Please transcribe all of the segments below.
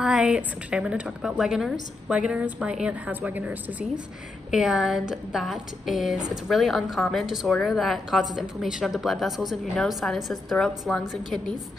Hi, so today I'm going to talk about Wegener's. Wegener's, my aunt has Wegener's disease, and that is, it's a really uncommon disorder that causes inflammation of the blood vessels in your nose, sinuses, throats, lungs, and kidneys.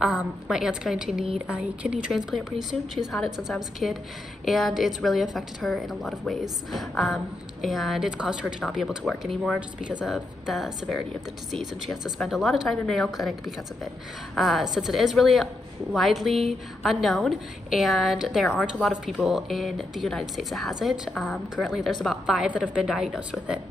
Um, my aunt's going to need a kidney transplant pretty soon. She's had it since I was a kid, and it's really affected her in a lot of ways. Um, and it's caused her to not be able to work anymore just because of the severity of the disease, and she has to spend a lot of time in Mayo Clinic because of it. Uh, since it is really widely unknown and there aren't a lot of people in the United States that has it. Um, currently, there's about five that have been diagnosed with it.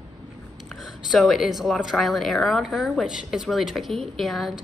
So it is a lot of trial and error on her, which is really tricky and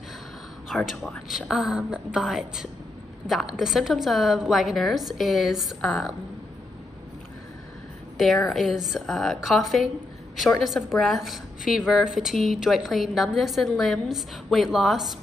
hard to watch. Um, but that the symptoms of Wegener's is um, there is uh, coughing, shortness of breath, fever, fatigue, joint pain, numbness in limbs, weight loss,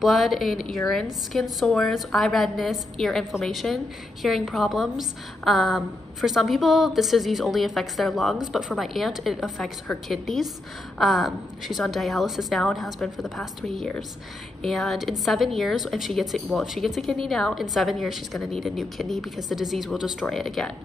blood in urine, skin sores, eye redness, ear inflammation, hearing problems. Um, for some people, this disease only affects their lungs, but for my aunt, it affects her kidneys. Um, she's on dialysis now and has been for the past three years. And in seven years, if she gets it, well, if she gets a kidney now, in seven years, she's going to need a new kidney because the disease will destroy it again.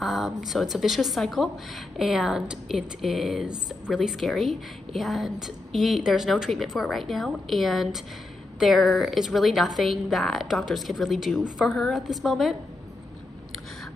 Um, so it's a vicious cycle, and it is really scary. And he, there's no treatment for it right now, and there is really nothing that doctors can really do for her at this moment.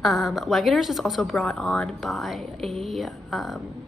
Um, Wegener's is also brought on by a um,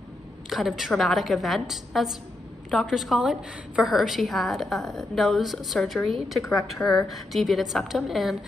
kind of traumatic event, as doctors call it. For her, she had a nose surgery to correct her deviated septum, and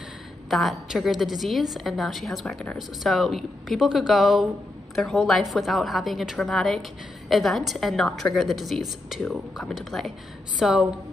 that triggered the disease, and now she has Wegener's. So people could go their whole life without having a traumatic event and not trigger the disease to come into play. So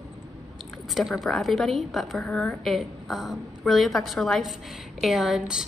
it's different for everybody, but for her, it um, really affects her life. And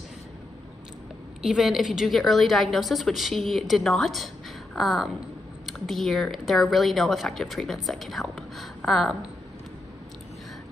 even if you do get early diagnosis, which she did not, um, the, there are really no effective treatments that can help. Um,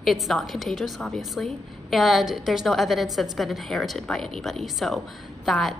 it's not contagious, obviously, and there's no evidence that's been inherited by anybody. So that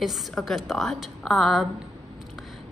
is a good thought. Um,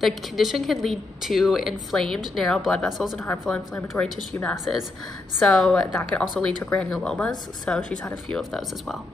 the condition can lead to inflamed narrow blood vessels and harmful inflammatory tissue masses. So that can also lead to granulomas. So she's had a few of those as well.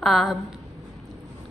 Um,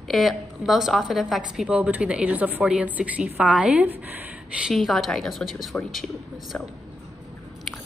it most often affects people between the ages of 40 and 65. She got diagnosed when she was 42. So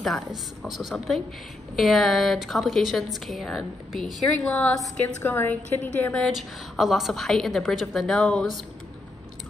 that is also something. And complications can be hearing loss, skin scarring, kidney damage, a loss of height in the bridge of the nose,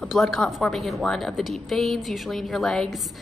a blood clot forming in one of the deep veins, usually in your legs.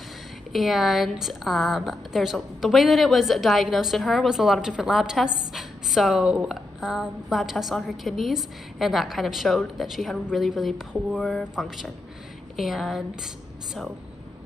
And um, there's a, the way that it was diagnosed in her was a lot of different lab tests. So um, lab tests on her kidneys, and that kind of showed that she had really, really poor function. And so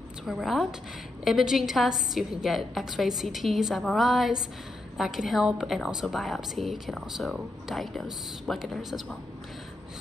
that's where we're at. Imaging tests, you can get x-rays, CTs, MRIs, that can help, and also biopsy can also diagnose Wegener's as well.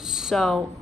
So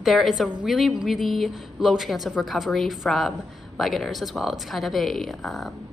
there is a really, really low chance of recovery from Wegener's as well. It's kind of a um,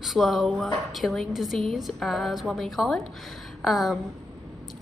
slow killing disease, as one may call it. Um,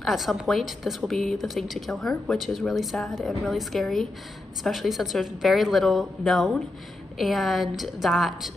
at some point, this will be the thing to kill her, which is really sad and really scary, especially since there's very little known, and that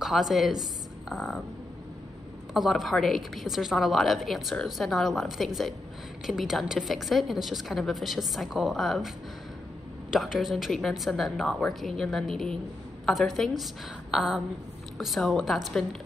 causes um, a lot of heartache because there's not a lot of answers and not a lot of things that can be done to fix it. And it's just kind of a vicious cycle of doctors and treatments and then not working and then needing other things. Um, so that's been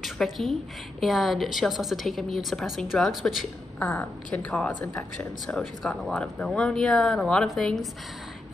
tricky. And she also has to take immune suppressing drugs, which um, can cause infection. So she's gotten a lot of pneumonia and a lot of things.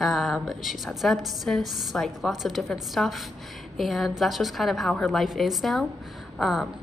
Um, she's had sepsis, like lots of different stuff. And that's just kind of how her life is now. Um,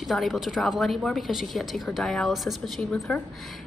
she's not able to travel anymore because she can't take her dialysis machine with her.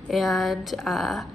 And uh,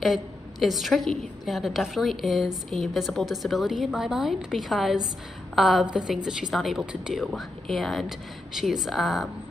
it is tricky. And it definitely is a visible disability in my mind because of the things that she's not able to do. And she's um,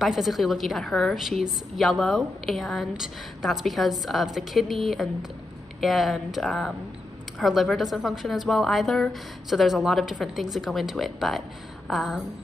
by physically looking at her she's yellow. And that's because of the kidney and and um, her liver doesn't function as well either. So there's a lot of different things that go into it. But um,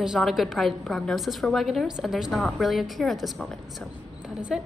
there's not a good prognosis for Wegener's, and there's not really a cure at this moment. So that is it.